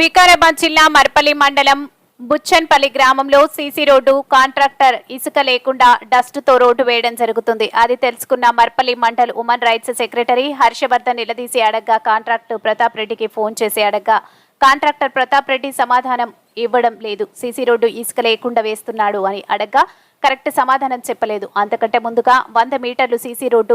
వికారాబాద్ జిల్లా మర్పల్లి మండలం బుచ్చన్పల్లి గ్రామంలో సీసీ రోడ్డు కాంట్రాక్టర్ ఇసుక లేకుండా డస్ట్తో రోడ్డు వేయడం జరుగుతుంది. అది తెలుసుకున్న Marpalli Mandal women rights secretary Harshavardhan నిలదీసి అడగ్గా కాంట్రాక్టు ప్రతాప్ రెడ్డికి ఫోన్ చేసి అడగ్గా కాంట్రాక్టర్ ప్రతాప్ రెడ్డి సమాధానం ఇవ్వడం లేదు. సీసీ రోడ్డు ఇసుక లేకుండా వేస్తున్నాడు అని అడగ్గా కరెక్ట్ సమాధానం చెప్పలేదు. అంతకంటే ముందుగా వంద మీటర్లు సీసీ రోడ్డు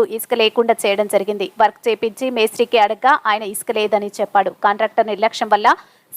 ఇసుక లేకుండా చేయడం జరిగింది. వర్క్ చేపించి మేస్త్రికి అడగ్గా ఆయన ఇసుక లేదని చెప్పాడు. కాంట్రాక్టర్ నిర్లక్ష్యం వల్ల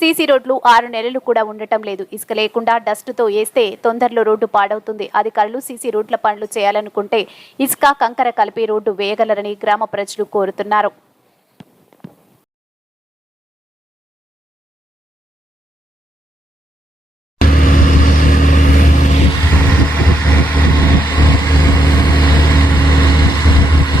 సీసీ రోడ్లు ఆరు నెలలు కూడా ఉండటం లేదు. ఇసుక లేకుండా డస్ట్తో వేస్తే తొందరలో రోడ్డు పాడవుతుంది. అధికారులు సీసీ రోడ్ల పనులు చేయాలనుకుంటే ఇసుక కంకర కలిపి రోడ్డు వేయగలరని గ్రామ ప్రజలు కోరుతున్నారు.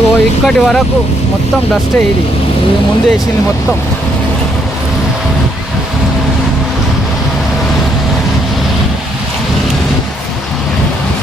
ఇగో ఇక్కడి వరకు మొత్తం డస్టే ఇది. ఇది ముందు వేసింది మొత్తం.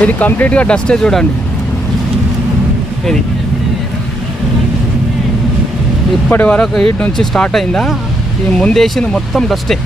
ఇది కంప్లీట్గా డస్టే చూడండి. ఇది ఇప్పటి వరకు వీటి నుంచి స్టార్ట్ అయిందా? ఈ ముందు వేసింది మొత్తం డస్టే.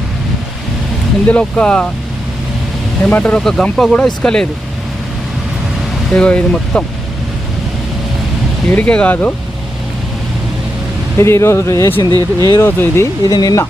ఇందులో ఒక ఏమంటారు ఒక గంప కూడా ఇసుక లేదు. ఇగో ఇది మొత్తం. ఈడికే కాదు. ఇది ఈరోజు వేసింది ఏ రోజు ఇది? ఇది నిన్న.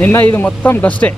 నిన్న ఇది మొత్తం డస్టే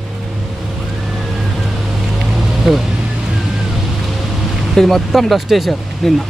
ఇది మొత్తం డస్ట్ వేసారు నిన్న.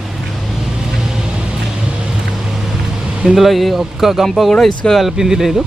ఇందులో ఈ ఒక్క గంప కూడా ఇసుక కలిపింది లేదు.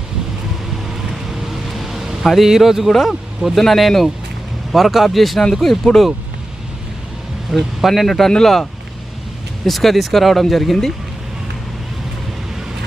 అది ఈరోజు కూడా పొద్దున నేను వర్క్ ఆఫ్ చేసినందుకు ఇప్పుడు పన్నెండు టన్నుల ఇసుక తీసుకురావడం జరిగింది.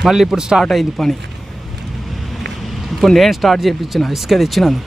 మళ్ళీ ఇప్పుడు స్టార్ట్ అయింది పని. ఇప్పుడు నేను స్టార్ట్ చేయించిన ఇసుక తెచ్చినాను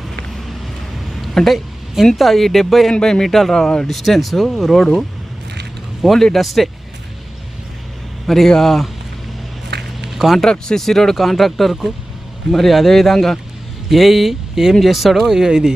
అంటే ఇంత ఈ డెబ్బై ఎనభై మీటర్ల డిస్టెన్స్ రోడ్డు ఓన్లీ డస్టే. మరి ఇక కాంట్రాక్ట్ సిసి రోడ్ కాంట్రాక్టర్కు మరి అదేవిధంగా ఏఈ ఏం చేస్తాడో ఇక ఇది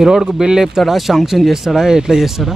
ఈ రోడ్కు బిల్ లేపుతాడా శాంక్షన్ చేస్తాడా ఎట్లా చేస్తాడా?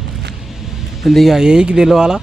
ఇది ఇక ఏకి తెలియాలా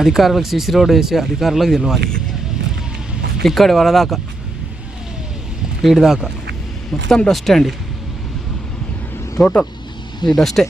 అధికారులకు సిసి రోడ్ వేసే అధికారులకు తెలియాలి ఇక్కడ వరదాకా వీడి దాకా. మొత్తం డస్టే అండి. టోటల్ ఈ డస్టే.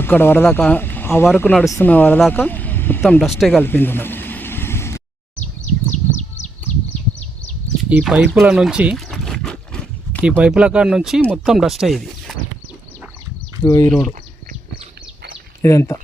అక్కడ వరదాకా ఆ వరకు నడుస్తున్న వరదాకా మొత్తం డస్టే కలిపింది ఉన్నది. ఈ పైపుల నుంచి ఈ పైపుల కాడ నుంచి మొత్తం డస్టే ఇది ఈ రోడ్డు ఇదంతా.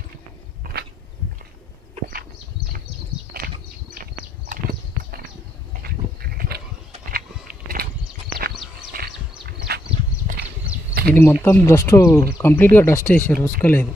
ఇది మొత్తం డస్ట్ కంప్లీట్గా డస్ట్ వేసారు ఉసుకలేదు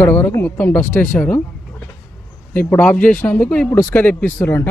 ఇక్కడ వరకు మొత్తం డస్ట్ వేశారు. ఇప్పుడు ఆఫ్ చేసినందుకు ఇప్పుడు ఉసుక తెప్పిస్తారంట.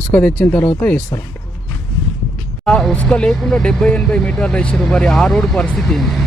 ఉసుక తెచ్చిన తర్వాత వేస్తారంట. ఆ ఉసుక లేకుండా డెబ్బై ఎనభై మీటర్లు వేసారు మరి ఆ రోడ్డు పరిస్థితి ఏంటి?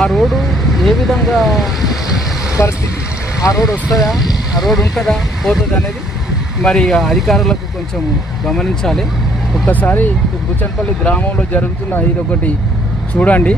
ఆ రోడ్డు ఏ విధంగా పరిస్థితి? ఆ రోడ్ వస్తుందా? ఆ రోడ్డు ఉంటుందా? పోతుంది అనేది మరి అధికారులకు కొంచెం గమనించాలి. ఒక్కసారి బుచ్చన్పల్లి గ్రామంలో జరుగుతున్న ఇది ఒకటి చూడండి.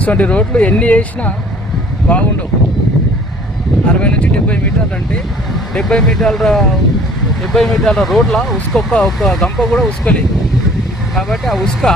ఇటువంటి రోడ్లు ఎన్ని వేసినా బాగుండవు. అరవై నుంచి డెబ్బై మీటర్లు అంటే డెబ్బై మీటర్ల డెబ్బై మీటర్ల రోడ్ల ఉసుక ఒక్క ఒక్క గంప కూడా ఉసుకలేదు కాబట్టి ఆ ఉసుక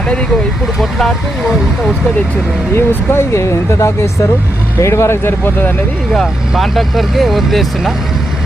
అనేది ఇక ఇప్పుడు కొట్లాడితే ఇంత ఉసుక తెచ్చారు. ఈ ఉసుక ఇక ఎంత దాకా ఇస్తారు ఏడు వరకు సరిపోతుంది అనేది ఇక కాంట్రాక్టర్కే వదిలేస్తున్నా.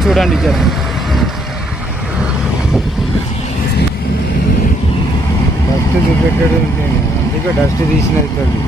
చూడండి జర. డస్ట్ చూపెట్టడం అందుకే డస్ట్ తీసినది తల్లి.